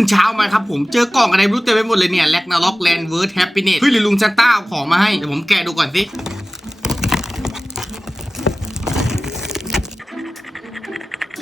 ตื่นเช้ามาครับผมเจอกล่องอะไรไม่รู้เต็มไปหมดเลยเนี่ยแลกนาล็อกแลนเวิร์ดแฮปปี้เนสเฮ้ยหรือลุงซานต้าเอาของมาให้เดี๋ยวผมแกะดูก่อนสิ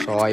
ซอย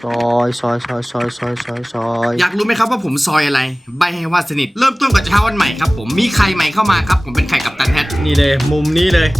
ซอยซอยซอยซอยซอยซอยซอยอยากรู้ไหมครับว่าผมซอยอะไร ใบให้ว่าสนิท เริ่มต้นกับเช้าวันใหม่ครับผมมีไข่ใหม่เข้ามาครับ ผมเป็นไข่กับตันแพทนี่เลย มุมนี้เลย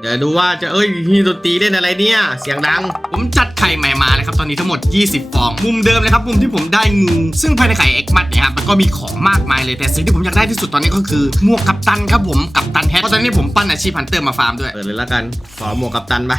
เดี๋ยวดูว่าจะเอ้ยมีดนตรีเล่นอะไรเนี่ย เสียงดัง ผมจัดไข่ใหม่มาเลยครับตอนนี้ทั้งหมด 20 ฟอง มุมเดิมเลยครับมุมที่ผมได้งูซึ่งภายในไข่เอ็กมัดเนี่ยครับมันก็มีของมากมายเลยแต่สิ่งที่ผมอยากได้ที่สุดตอนนี้ก็คือหมวกกับตันครับผมกับตันแฮทเพราะตอนนี้ผมปั้นอาชีพฮันเตอร์มาฟาร์มด้วยเปิดเลยละกันขอหมวกกับตันไป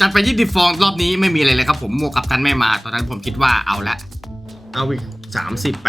จัดไป20ฟองรอบนี้ไม่มีอะไรเลยครับผมหมวกกับตันไม่มา ตอนนั้นผมคิดว่าเอาละเอาอีกสามสิบไป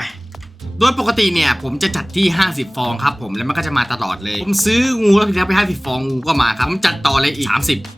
โดยปกติเนี่ยผมจะจัดที่ 50 ฟองครับผมแล้วมันก็จะมาตลอดเลย ผมซื้องูแล้วทีแล้วไป 50 ฟองงูก็มาครับผมจัดต่อเลยอีก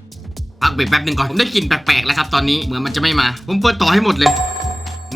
30พักเบรกแป๊บหนึ่งก่อนผมได้กลิ่นแปลกๆแล้วครับตอนนี้เหมือนมันจะไม่มา ผมเปิดต่อให้หมดเลย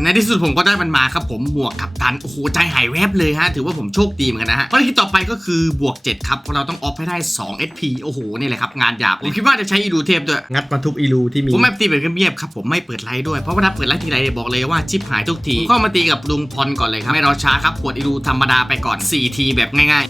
ในที่สุดผมก็ได้มันมาครับผมบวกกับตัน โอ้โห ใจหายแวบเลยฮะ ถือว่าผมโชคดีเหมือนกันนะฮะภารกิจต่อไปก็คือบวก 7 ครับ เพราะเราต้องออฟให้ได้ 2 SP โอ้โห นี่แหละครับ งานหยาบ ผมคิดว่าจะใช้อีดูเทพด้วย งัดมาทุบอีลูที่มี ผมแบบตีแบบเงียบๆครับ ผมไม่เปิดไลฟ์ด้วย เพราะว่าถ้าเปิดไลฟ์ทีไรเนี่ยบอกเลยว่าชิปหายทุกทีผมเข้ามาตีกับลุงพรก่อนเลยครับไม่รอช้าครับกดอีดูธรรมดาไปก่อน 4 ทีแบบง่าย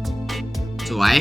ๆ สวย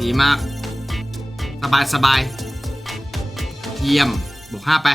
ดีมาก สบายสบายเยี่ยม บวก5ไป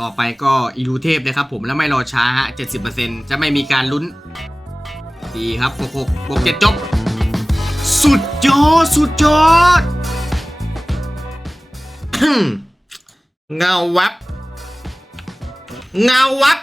ต่อไปก็อีดูเทพเลยครับผมแล้วไม่รอช้าฮะ70%จะไม่มีการลุ้น ดีครับบวก6บวก7จบ สุดยอด สุดยอด เงาวับ เงาวับ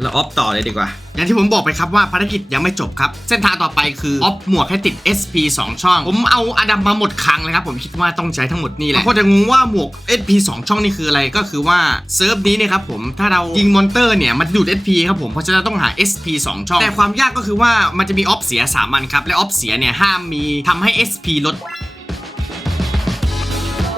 เราออฟต่อเลยดีกว่า อย่างที่ผมบอกไปครับว่าภารกิจยังไม่จบครับ เส้นทางต่อไปคือออฟหมวกให้ติด SP 2 ช่อง ผมเอาอดัมมาหมดครั้งเลยครับ ผมคิดว่าต้องใช้ทั้งหมดนี่แหละคนจะงงว่าหมวก SP 2 ช่องนี่คืออะไรก็คือว่าเซิร์ฟนี้เนี่ยครับผมถ้าเรายิงมอนเตอร์เนี่ยมันดูด SP ครับผมเพราะฉะนั้นต้องหา SP 2 ช่อง แต่ความยากก็คือว่ามันจะมีออฟเสียสามันครับและออฟเสียเนี่ยห้ามมีทำให้ SP ลด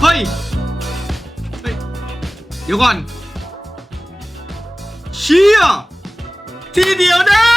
เฮ้ยเฮ้ยเดี๋ยวก่อนเชี่ย ทีเดียวได้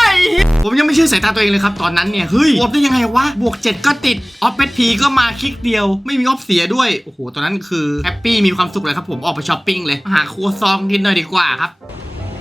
ผมยังไม่เชื่อสายตาตัวเองเลยครับ ตอนนั้นเนี่ย เฮ้ย บวกได้ยังไงวะ บวก 7 ก็ติด ออฟเปพีก็มาคลิกเดียว ไม่มีออฟเสียด้วย โอ้โห ตอนนั้นคือแฮปปี้มีความสุขเลยครับผม ออกไปช้อปปิ้งเลย หาครัวซองกินหน่อยดีกว่าครับ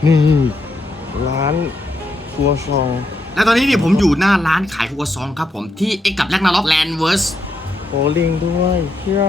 นี่ ร้านครัวซอง และตอนนี้เนี่ยผมอยู่หน้าร้านขายครัวซองครับผม ที่เอ็กกับแลกนาล็อกแลนด์เวิร์สโบลิ่งด้วยเชี่ย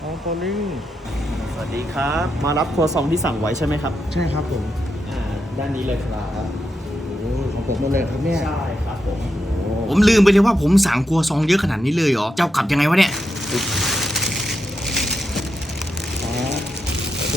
น้องโบลิ่งสวัสดีครับ มารับครัวซองที่สั่งไว้ใช่ไหมครับ ใช่ครับผมอ่า ด้านนี้เลยครับโอ้ของผมนั่นเลยครับเนี่ยใช่ครับผมโอ้ผมลืมไปเลยว่าผมสั่งครัวซองเยอะขนาดนี้เลยเหรอ เจ้ากลับยังไงวะเนี่ยโห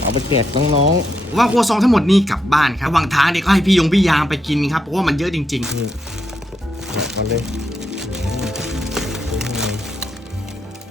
เอาไปแจกน้องผมว่าครัวซองทั้งหมดนี่กลับบ้านครับระหว่างทางเนี่ยก็ให้พี่ยงพี่ยามไปกินครับเพราะว่ามันเยอะจริง ๆๆนี่แจกมาเลย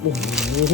โอ้โห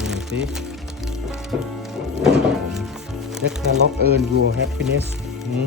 นี่สิเล็กนาล็อกเอิร์ นยูแฮปปี้เนสนี่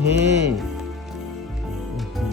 อื้อหื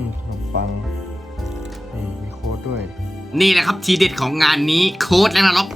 อขนมปังนี่มีโค้ดด้วย นี่แหละครับทีเด็ดของงานนี้โค้ดและนรก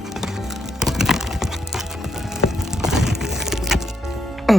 อื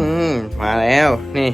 มาแล้วนี่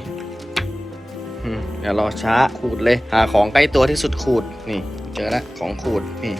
เดี๋ยวรอช้าขูดเลย หาของใกล้ตัวที่สุดขูด นี่ เจอแล้วของขูด นี่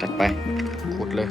จัดไป ขูดเลย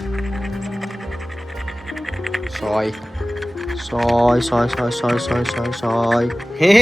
ซอย ซอยซอยซอยซอยซอยซอยซอยเฮ้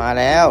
มาแล้ว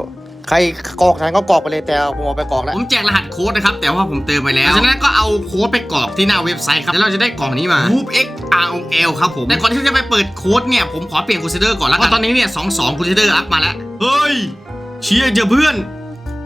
ใครกรอกทานก็กรอกไปเลยแต่ผมเอาไปกรอกแล้วผมแจกรหัสโค้ดนะครับ แต่ว่าผมเติมไปแล้วฉะนั้นก็เอาโค้ดไปกรอกที่หน้าเว็บไซต์ครับแล้วเราจะได้กล่องนี้มา Group X R O L ครับผมแต่ก่อนที่จะไปเปิดโค้ดเนี่ยผมขอเปลี่ยนคูเซเดอร์ก่อนแล้วกันเพราะตอนนี้เนี่ยสองสองคูเซเดอร์อัพมาแล้วเฮ้ยเชียร์เจอเพื่อน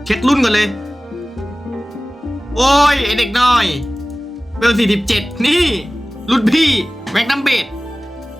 เช็ครุ่นก่อนเลย โอ้ยไอเด็กน้อยเบลสี่สิบเจ็ดนี่รุ่นพี่ แม็กนัมเบด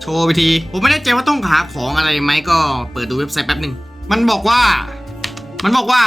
โชว์ไปที ผมไม่แน่ใจว่าต้องหาของอะไรไหมก็เปิดดูเว็บไซต์แป๊บหนึ่งมันบอกว่า มันบอกว่า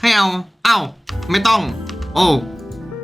ให้เอา เอ้า ไม่ต้อง โอ้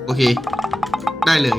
โอเค ได้เลย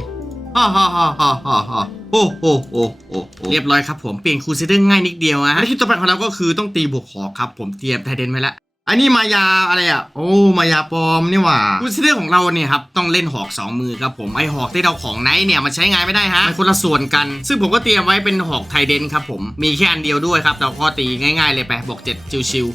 ฮ่าฮ่าฮ่าฮ่าฮ่าฮ่าโอ้โอ้โอ้โอ้โอ้เรียบร้อยครับผม เปลี่ยนคูเซเดอร์ง่ายนิดเดียวนะที่ต่อไปของเราก็คือต้องตีบวกหอกครับ ผมเตรียมไทเดนไว้แล้ว อันนี้มายาอะไรอะ โอ้มายาปลอมนี่หว่าคูซิเดอร์ของเราเนี่ยครับต้องเล่นหอก2มือครับผมไอหอกที่เราของไนท์เนี่ยมันใช้งานไม่ได้ฮะมันคนละส่วนกัน ซึ่งผมก็เตรียมไว้เป็นหอกไทเดนครับผมมีแค่อันเดียวด้วยครับเราก็ตีง่ายๆเลยไปบอกเจ็ดชิว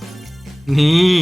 ๆนี่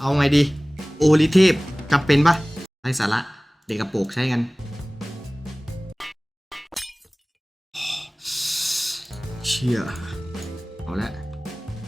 เอาไงดี โอลิเทพจำเป็นปะไร้สาระเด็กกระโปรงใช้กันเชี่ยเอาละ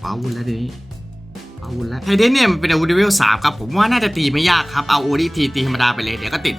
ป้าวุนแล้วทีนี้ป้าวุนแล้วไทเดนเนี่ยมันเป็นอาวุธเลเวลสามครับ ผมว่าน่าจะตีไม่ยากครับ เอาโอดิทีตีธรรมดาไปเลย เดี๋ยวก็ติด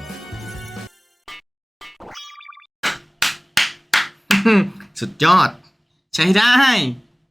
สุดยอด ใช้ได้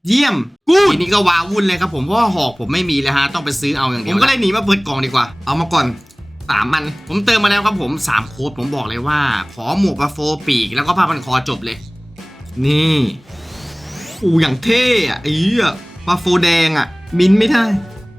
เยี่ยมกูทีนี้ก็วาวุ่นเลยครับผมเพราะว่าหอกผมไม่มีเลยฮะต้องไปซื้อเอาอย่างเดียวผมก็เลยหนีมาเปิดกล่องดีกว่า เอามาก่อนสามมันผมเติมมาแล้วครับผมสามโค้ดผมบอกเลยว่า ขอหมวกปลาโฟปีกแล้วก็ผ้าพันคอจบเลย นี่ อูอย่างเท่อะไอ้เหี้ย ปลาโฟแดงอะมินไม่ได้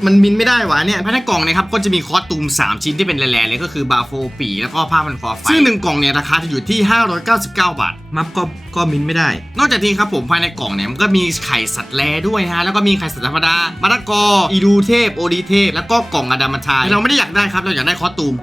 มันมินไม่ได้วะเนี่ยภายในกล่องนะครับก็จะมีคอสตูม 3 ชิ้นที่เป็นแร่ๆเลยก็คือบาโฟปีแล้วก็ผ้าพันคอไฟซึ่งหนึ่งกล่องเนี่ยราคาจะอยู่ที่ 599 บาท มัฟก็ก็มินไม่ได้ นอกจากนี้ครับผมภายในกล่องเนี่ยมันก็มีไข่สัตว์แลด้วยฮะแล้วก็มีไข่สัตว์ธรรมดามะละกออีดูเทพโอดีเทพ แล้วก็กล่องอดามาทายเราไม่ได้อยากได้ครับเราอยากได้คอสตูม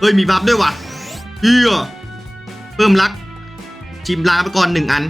เอ้ยมีบัฟด้วยว่ะเฮียเพิ่มรักชิมลาไปก่อนหนึ่งอัน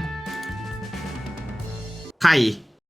ไข่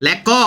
และก็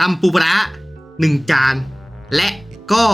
ตำปูปลาร้าหนึ่งจาน และก็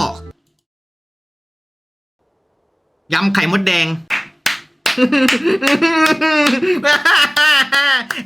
ยำไข่มดแดง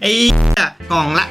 ไอ้เหี้ยกล่องละ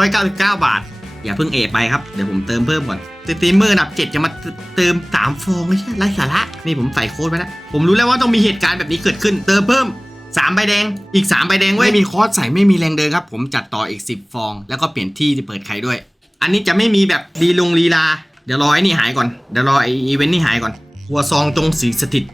599 บาท อย่าเพิ่งเอไปครับ เดี๋ยวผมเติมเพิ่มก่อนสตรีมเมอร์อันดับ7จะมาเติม3ฟองไม่ใช่ไรสาระ นี่ผมใส่โค้ดไว้แล้ว ผมรู้แล้วว่าต้องมีเหตุการณ์แบบนี้เกิดขึ้น เติมเพิ่ม3ใบแดง อีก3ใบแดงเว้ยไม่มีคอสใส่ไม่มีแรงเดินครับ ผมจัดต่ออีก10ฟอง แล้วก็เปลี่ยนที่ที่เปิดไข่ด้วย อันนี้จะไม่มีแบบดีลงลีลา เดี๋ยวรอไอ้นี่หายก่อน เดี๋ยวรอไออีเวนต์นี่หายก่อนหัวซองจงสีสถิต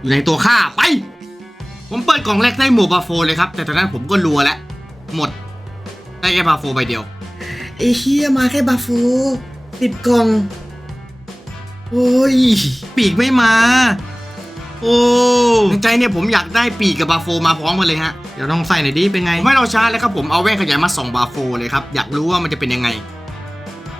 อยู่ในตัวข้าไป ผมเปิดกล่องแรกได้หมวกบาโฟเลยครับ แต่ตอนนั้นผมก็รัวแล้ว หมด ได้แค่บาโฟใบเดียวไอ้เฮียมาแค่บาโฟติดกล่อง โอ้ย ปีกไม่มา โอ้ในใจเนี่ยผมอยากได้ปีกกับบาโฟมาพร้อมกันเลยฮะ เดี๋ยวลองใส่หน่อยดิเป็นไงไม่เราช้าแล้วครับผมเอาแว่นขยายมาสองบาโฟเลยครับอยากรู้ว่ามันจะเป็นยังไง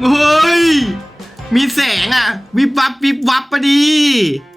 เฮ้ยมีแสงอะวิบวับวิบวับปะดี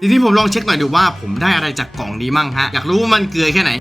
ทีนี้ผมลองเช็คหน่อยดูว่าผมได้อะไรจากกล่องนี้มั่งฮะอยากรู้ว่ามันเกลือแค่ไหน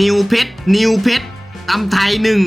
นิวเพชรนิวเพชรตำไทยหนึ่ง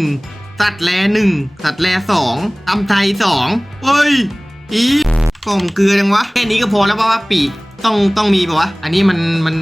ตัดแลหนึ่งตัดแลสองตำไทยสองเฮ้ยอีกล่องเกลือจังวะแค่นี้ก็พอแล้วป่ะว่าปีกต้องต้องมีป่ะวะอันนี้มันมัน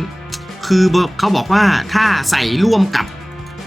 คือเขาบอกว่าถ้าใส่ร่วมกับ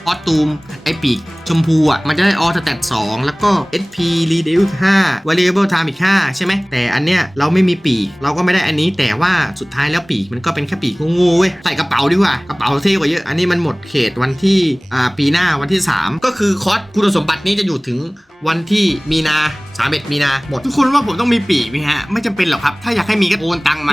คอสตูมไอปีกชมพูอะ มันจะได้ออสแตท2แล้วก็ SP Reduce 5 Variable Time อีก 5 ใช่ไหม แต่อันเนี้ยเราไม่มีปีก เราก็ไม่ได้อันนี้แต่ว่าสุดท้ายแล้วปีกมันก็เป็นแค่ปีกงูเว้ย ใส่กระเป๋าดีกว่า กระเป๋าเท่กว่าเยอะ อันนี้มันหมดเขตวันที่อ่าปีหน้าวันที่ 3 ก็คือคอสคุณสมบัตินี้จะอยู่ถึง วันที่มีนา31มีนาหมด ทุกคนว่าผมต้องมีปีกไหมฮะ ไม่จำเป็นหรอกครับ ถ้าอยากให้มีก็โอนตังค์มา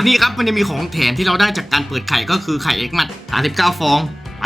นี่ครับมันจะมีของแถมที่เราได้จากการเปิดไข่ก็คือไข่เอ็กมัด39ฟอง ไป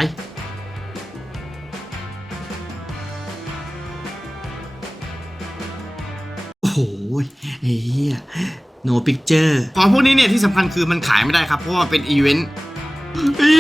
โอ้โหไอ้เหี้ย no picture ของพวกนี้เนี่ยที่สำคัญคือมันขายไม่ได้ครับ เพราะว่ามันเป็นอีเวนต์ เฮ้ย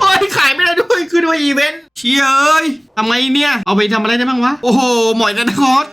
โอ้ยขายไม่ได้ด้วยคือด้วยอีเวนต์เชียเอ้ยทำไงเนี่ย เอาไปทำอะไรได้บ้างวะ โอ้โห หมอยแต่นคอส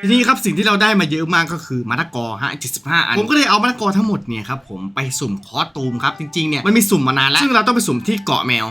ทีนี้ครับสิ่งที่เราได้มาเยอะมากก็คือมะละกอฮะ75 อัน ผมก็เลยเอามะละกอทั้งหมดเนี่ยครับผมไปสุ่มคอสตูมครับจริงๆเนี่ยมันมีสุ่มมานานแล้ว ซึ่งเราต้องไปสุ่มที่เกาะแมว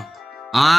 อ่า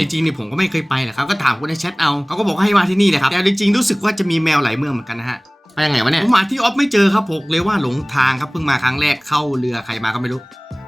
จริงๆนี่ผมก็ไม่เคยไปแหละครับก็ถามคนในแชทเอาเขาก็บอกว่าให้มาที่นี่เลยครับแต่จริงๆรู้สึกว่าจะมีแมวหลายเมืองเหมือนกันนะฮะไปยังไงวะเนี่ยผมมาที่ออฟไม่เจอครับผมเลยว่าหลงทางครับเพิ่งมาครั้งแรกเข้าเรือใครมาก็ไม่รู้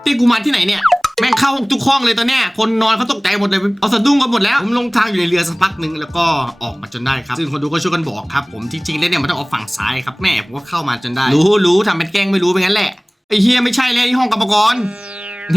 ที่กูมาที่ไหนเนี่ยแม่งเข้าทุกห้องเลยตอนเนี้ยคนนอนเขาตกใจหมดเลยเอาสะดุ้งกันหมดแล้วผมลงทางอยู่ในเรือสักพักหนึ่งแล้วก็ออกมาจนได้ครับซึ่งคนดูก็ช่วยกันบอกครับผมจริงๆแล้วเนี่ยมันต้องออกฝั่งซ้ายครับแม่ผมก็เข้ามาจนได้ รู้รู้ทำเป็นแกล้งไม่รู้ไปงั้นแหละไอ้เฮียไม่ใช่เลยที่ห้องกรรมกร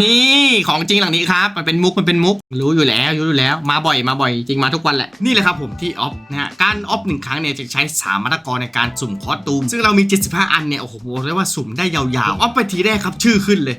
นี่ของจริงหลังนี้ครับมันเป็นมุกมันเป็นมุก รู้อยู่แล้วรู้อยู่แล้วมาบ่อยมาบ่อยจริงมาทุกวันแหละนี่แหละครับผมที่ออฟนะฮะการออฟหนึ่งครั้งเนี่ยจะใช้3มาตรกรในการสุ่มคอสตูม ซึ่งเรามี 75 อันเนี่ยโอ้โหเรียกว่าสุ่มได้ยาวๆออฟไปทีแรกครับชื่อขึ้นเลย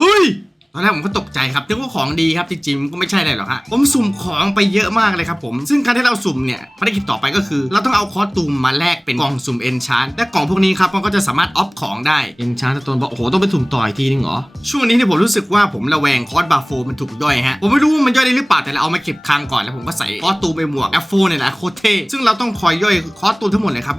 เฮ้ยตอนแรกผมก็ตกใจครับนึกว่าของดีครับจริงๆมันก็ไม่ใช่อะไรหรอกฮะผมสุ่มของไปเยอะมากเลยครับผม ซึ่งการที่เราสุ่มเนี่ยภารกิจต่อไปก็คือ เราต้องเอาคอสตูมมาแลกเป็นกล่องสุ่มเอนชานและกล่องพวกนี้ครับมันก็จะสามารถออฟของได้เอ็นชาร์ตตัวบอกโอ้โหต้องไปสุ่มต่ออีกทีนึงเหรอ ช่วงนี้เนี่ยผมรู้สึกว่าผมระแวงคอสบาโฟมันถูกย่อยฮะ ผมไม่รู้ว่ามันย่อยได้หรือเปล่าแต่เราเอามาเก็บคลังก่อนแล้วผมก็ใส่คอสตูมไปหมวกแอฟโฟเนี่ยแหละโคตรเท่ซึ่งเราต้องคอยย่อยคอสตูมทั้งหมดเลยครับ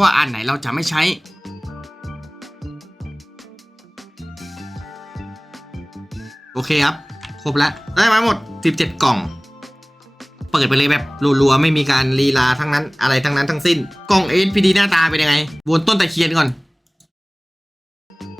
ว่าอันไหนเราจะไม่ใช้ โอเคครับ ครบแล้ว ได้มาหมด 17 กล่อง เปิดไปเลยแบบรัวๆ ไม่มีการลีลาทั้งนั้น อะไรทั้งนั้นทั้งสิ้น กล่อง SPD หน้าตาเป็นยังไง วนต้นตะเคียนก่อน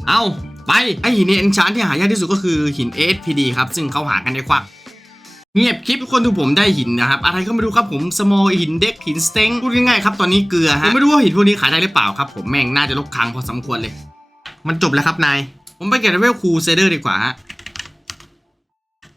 เอาไป ไอหินเอนชานที่หายากที่สุดก็คือหิน ASPD ครับ ซึ่งเขาหากันในควักเงียบคลิปทุกคนทุกผมได้หินนะครับ อะไรก็ไม่รู้ครับผมสมอลหินเด็กหินสเต็งพูดง่ายๆครับ ตอนนี้เกลือฮะไม่รู้ว่าหินพวกนี้ขายได้หรือเปล่าครับ ผมแม่งน่าจะลบคลังพอสมควรเลย มันจบแล้วครับนาย ผมไปเก็บเลเวลคูเซเดอร์ดีกว่าฮะ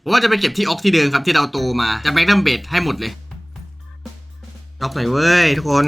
ผมว่าจะไปเก็บที่ออกที่เดิมครับที่เราโตมาจะแมกนัมเบดให้หมดเลยรอบหน่อยเว้ยทุกคน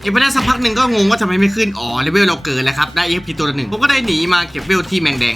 เก็บไปได้สักพักหนึ่งก็งงว่าทำไมไม่ขึ้น อ๋อเลเวลเราเกินแล้วครับ ได้เอฟพีตัวละหนึ่งผมก็ได้หนีมาเก็บเวลที่แมงแดง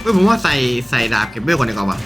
เฮ้ยผมว่าใส่ใส่ดาบเก็บเวลก่อนดีกว่าว่ะ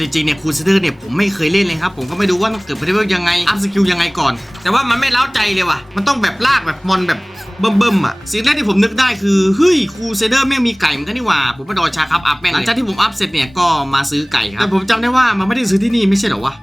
จริงๆเนี่ยคูเซเดอร์เนี่ยผมไม่เคยเล่นเลยครับ ผมก็ไม่รู้ว่าต้องเกิดไปเลเวลยังไงอัพสกิลยังไงก่อน แต่ว่ามันไม่เล้าใจเลยว่ะมันต้องแบบลากแบบมอนแบบ เบิ่มๆอะสิ่งแรกที่ผมนึกได้คือเฮ้ยคูเซเดอร์แม่งมีไก่เหมือนกันนี่หว่า ผมไปดอชาครับอัพแม่งหลังจากที่ผมอัพเสร็จเนี่ยก็มาซื้อไก่ครับแต่ผมจำได้ว่ามันไม่ได้ซื้อที่นี่ไม่ใช่เหรอวะ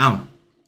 อ้าว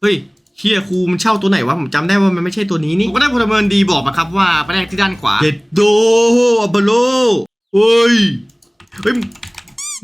เฮ้ยเฮียครูมันเช่าตัวไหนวะผมจำได้ว่ามันไม่ใช่ตัวนี้ผนี่มก็ได้พลเมืองดีบอกมาครับว่าไปแรกที่ด้านขวาเด็ดโดอับโลเฮ้ยเฮ้ย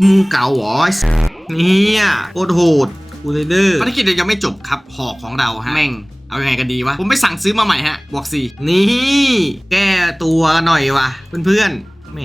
มูเก่าเหรอไอ้สัสเนี่ยโคตรโหดกูเดอร์ภารกิจเรายังไม่จบครับหอกของเราฮะแม่ง เอายังไงกันดีวะ ผมไปสั่งซื้อมาใหม่ฮะ บวกสี่นี่ แก้ตัวหน่อยวะเพื่อนๆ แหม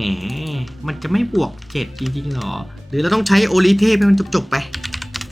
มันจะไม่บวกเจ็ดจริงๆหรอ หรือเราต้องใช้โอลิเทพให้มันจบๆไป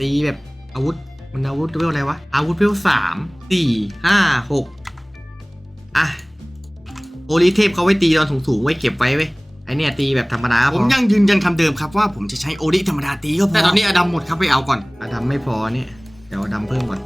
ตีแบบอาวุธ มันอาวุธเวลอะไรวะ อาวุธเวลสามสี่ห้าหกอะ โอลิเทพเขาไว้ตีตอนสูงๆไว้เก็บไว้เว้ยไอเนี่ยตีแบบธรรมดาผมยังยืนยันคำเดิมครับว่าผมจะใช้โอริธรรมดาตีก็พอแต่ตอนนี้อดัมหมดครับไปเอาก่อน อดัมไม่พอเนี่ย เดี๋ยวอดัมเพิ่มก่อน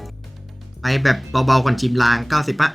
ไปแบบเบาๆก่อนจิมลาง 90ปะ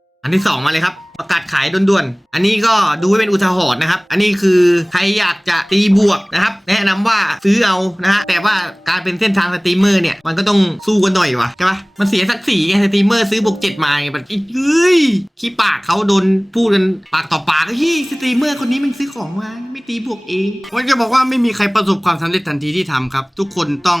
อันที่สองมาเลยครับ ประกาศขายด่วนๆ อันนี้ก็ดูไว้เป็นอุทาหรณ์นะครับ อันนี้คือใครอยากจะตีบวกนะครับ แนะนำว่าซื้อเอานะฮะ แต่ว่าการเป็นเส้นทางสตรีมเมอร์เนี่ย มันก็ต้องสู้กันหน่อยวะใช่ปะมันเสียศักดิ์ศรีไงสตรีมเมอร์ซื้อบวกเจ็ดมาไงแบบเฮ้ยขี้ปากเขาโดนพูดกันปากต่อปากเฮ้ยสตรีมเมอร์คนนี้มันซื้อของมาไม่ตีบวกเองผมจะบอกว่าไม่มีใครประสบความสำเร็จทันทีที่ทำครับ ทุกคนต้อง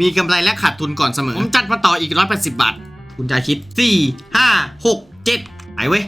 มีกำไรและขาดทุนก่อนเสมอ ผมจัดมาต่ออีก180บาท คุณจะคิด4 5 6 7 ไปเว้ย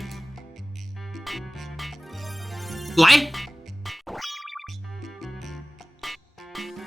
สวย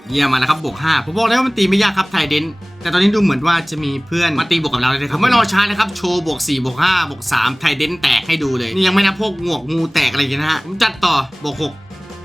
เยี่ยมมาแล้วครับบวก5ผมบอกแล้วว่ามันตีไม่ยากครับไทเดนแต่ตอนนี้ดูเหมือนว่าจะมีเพื่อนมาตีบวกกับเราเลยครับไม่รอช้านะครับโชว์บวก4บวก5บวก3ไทเดนแตกให้ดูเลยนี่ยังไม่นับพวกงวกงูแตกอะไรอย่างเงี้ยนะฮะผมจัดต่อบวก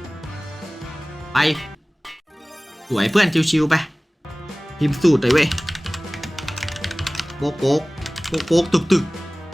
6ไป สวยเพื่อนชิวๆไปพิมพ์สูตรเลยเว้ยโป๊กโป๊กโป๊กโป๊กตึกตึก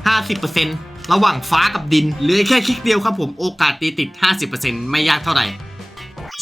ห้าสิบเปอร์เซ็นต์ ระหว่างฟ้ากับดินเหลือแค่คลิกเดียวครับผมโอกาสตีติด 50%ไม่ยากเท่าไหร่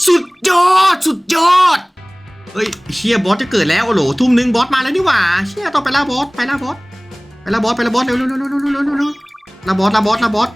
สุดยอด สุดยอด เฮ้ยเชียบอสจะเกิดแล้วโอ้โหทุ่มหนึ่งบอสมาแล้วนี่หว่าเชียต้องไปล่าบอสไปล่าบอสไปล่าบอสไปล่าบอสเร็วเร็วเร็วเร็วเร็วเร็วเร็วล่าบอสล่าบอสล่าบอส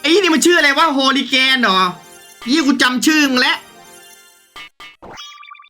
ไอ้นี่มันชื่ออะไรวะโฮลิแกนเหรอยี่กูจำชื่อมึงแล้ว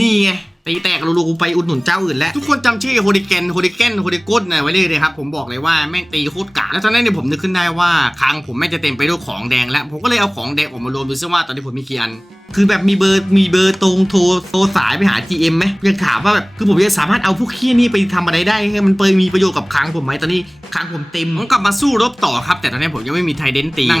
นี่ไงตีแตกรูๆกูไปอุดหนุนเจ้าอื่นแล้ว ทุกคนจำชื่อโฮลิเกนโฮลิเกนโฮลิโกุนไว้เลยนะครับ ผมบอกเลยว่าแม่งตีโคตรกากแล้วตอนนั้นเนี่ยผมนึกขึ้นได้ว่าคลังผมแม่งจะเต็มไปด้วยของแดงแล้ว ผมก็เลยเอาของแดงออกมารวมดูซิว่าตอนนี้ผมมีกี่อันคือแบบมีเบอร์มีเบอร์ตรงโทรโทรสายไปหา GM ไหมยากถามว่าแบบคือผมจะสามารถเอาพวกขี้นี่ไปทำอะไรได้ให้มันเปยมีประโยชน์กับคลังผมไหมตอนนี้คลังผมเต็มผมกลับมาสู้รบต่อครับ แต่ตอนนี้ผมยังไม่มีไทเดนตีนั่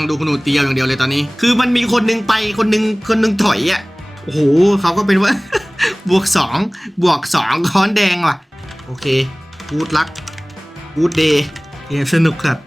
งดูคนูตีเอาอย่างเดียวเลยตอนนี้ คือมันมีคนนึงไปคนนึงคนนึงถอยอะโอ้โหเขาก็เป็นว่า บวกสองบวกสองค้อนแดงว่ะ โอเคกูดลักกูดเดย์เกมสนุกครับ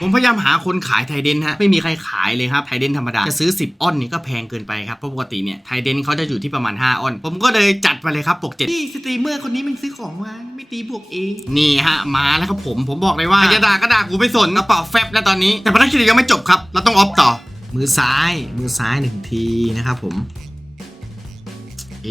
ผมพยายามหาคนขายไทเดนฮะ ไม่มีใครขายเลยครับไทเดนธรรมดา จะซื้อ 10อ้อนนี่ก็แพงเกินไปครับ เพราะปกติเนี่ยไทเดนเขาจะอยู่ที่ประมาณ 5อ้อน ผมก็เลยจัดไปเลยครับปกเจ็ดนี่สตรีมเมอร์คนนี้มันซื้อของมาไม่ตีบวกเอง นี่ฮะ มาแล้วครับผมผมบอกเลยว่าใครจะด่าก็ด่ากูไม่สนกระเป๋าแฟบแล้วตอนนี้ แต่ภารกิจยังไม่จบครับ เราต้องออฟต่อ มือซ้ายมือซ้ายหนึ่งทีนะครับผม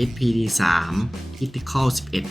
SPD 3 Critical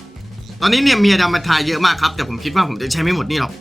11 ตอนนี้เนี่ยมีอดัมมาทายเยอะมากครับ แต่ผมคิดว่าผมจะใช้ไม่หมดนี่หรอก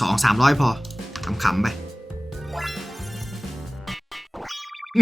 สองสามร้อยพอขำๆไป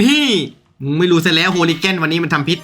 นี่ไม่รู้ซะแล้วโฮลิแกนวันนี้มันทำพิษ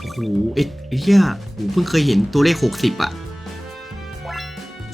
โอ้โหเอ็ดไอ้เหี้ยโอ้เพิ่งเคยเห็นตัวเลข 60 อะ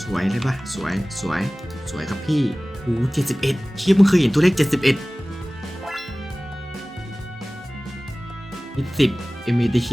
สวยเลยปะสวยสวย สวยครับพี่โอ้เจ็ดสิบเอ็ดเชี่ยเพิ่งเคยเห็นตัวเลข 71 นิดสิบ MATK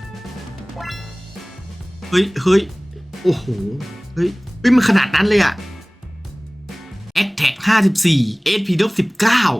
5เฮ้ยเฮ้ยโอ้โห เฮ้ยเฮ้ยมันขนาดนั้นเลยอะ a c t a c 54 SP ลบ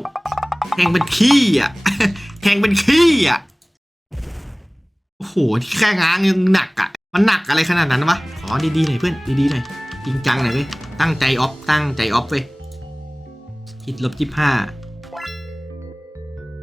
19แทงเป็นขี้อะแทงเป็นขี้อะโอ้โห ที่แค่ง้างยังหนักอะมันหนักอะไรขนาดนั้นวะ ขอดีๆหน่อยเพื่อน ดีๆหน่อย จริงจังหน่อยเว้ย ตั้งใจออฟ ตั้งใจออฟเว้ยคิดลบยี่ห้า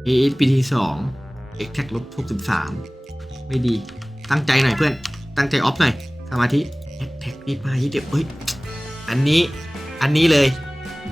ASPT สอง x แท็กลบหกสิบสามไม่ดี ตั้งใจหน่อยเพื่อน ตั้งใจออฟหน่อยสมาธิ x t a c ยี่มายี่สิบเฮ้ย อันนี้ อันนี้เลย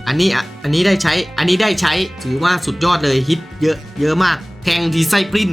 อันนี้อะอันนี้ได้ใช้ อันนี้ได้ใช้ ถือว่าสุดยอดเลย ฮิตเยอะ เยอะมาก แทงทีไส้ปริ้น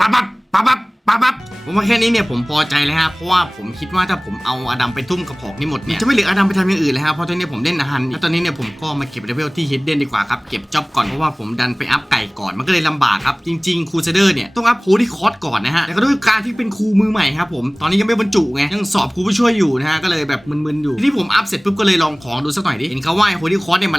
ปั๊บปั๊บปั๊บปั๊บ ปั๊บปั๊บผมว่าแค่นี้เนี่ยผมพอใจเลยฮะเพราะว่าผมคิดว่าถ้าผมเอาอดัมไปทุ่มกับของนี่หมดเนี่ยจะไม่เหลืออดัมไปทำอย่างอื่นเลยฮะเพราะตอนนี้ผมเล่นอาหารแล้วตอนนี้เนี่ยผมก็มาเก็บเลเวลที่ฮิดเด้นดีกว่าครับเก็บจ็อบก่อนเพราะว่าผมดันไปอัพไก่ก่อนมันก็เลยลำบากครับจริงๆครูเซเดอร์เนี่ยต้องอัพโพที่คอร์สก่อนนะฮะแต่ก็ด้วยการที่เป็นครูมือใหม่ครับผมตอนนี้ยังไม่บรรจุไงยังสอบครูผู้ช่วยอยู่นะฮะก็เลยแบบมึนๆอยู่ที่ผมอัพเสร็จปุ๊บก็เลยลองของดูสักหน่อยดิเห็นเขาว่าโพที่คอร์สเนี่ยมั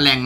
นแรง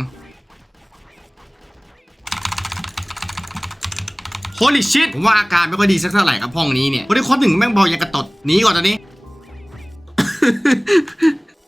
โ o ลิชิตผมว่าอาการไม่ค่อยดีสักเท่าไหร่ครับห้องนี้เนี่ยวันนี้คอหนึ่งแม่งเบายังกระตดหนีก่อนตอนนี้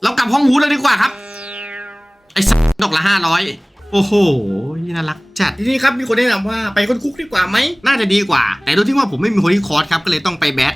เรากลับห้องหูเลยดีกว่าครับ ไอ้สัสดอกละห้าร้อยโอ้โหนี่น่ารักจัดทีนี้ครับมีคนแนะนำว่าไปคนคุกดีกว่าไหมน่าจะดีกว่า แต่ดูที่ว่าผมไม่มีคนที่คอร์สครับก็เลยต้องไปแบท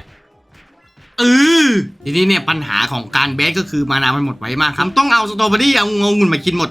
เออทีนี้เนี่ยปัญหาของการแบทก็คือมานามันหมดไวมากครับต้องเอาสตรอเบอรี่เอางงุ่นมากินหมด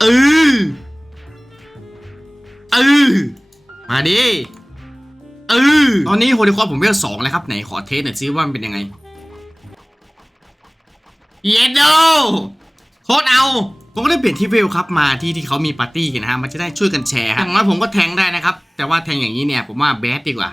เออเออ มาดิเออตอนนี้โฮลิคอร์ผมเวลสองแล้วครับ ไหนขอเทสหน่อยซิว่ามันเป็นยังไง เยดโดโคตรเอา ผมก็ได้เปลี่ยนที่เวลครับมาที่ที่เขามีปาร์ตี้กันนะฮะ มันจะได้ช่วยกันแชร์ครับอย่างน้อยผมก็แทงได้นะครับ แต่ว่าแทงอย่างนี้เนี่ย ผมว่าแบดดีกว่า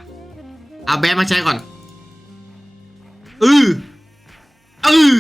เอาแบทมาใช้ก่อนเออเออ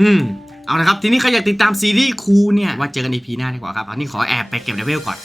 อืมเอาละครับ ทีนี้ใครอยากติดตามซีรีส์คูเนี่ยว่าเจอกันในพีหน้าดีกว่าครับอันนี้ขอแอบไปเก็บเลเวลก่อน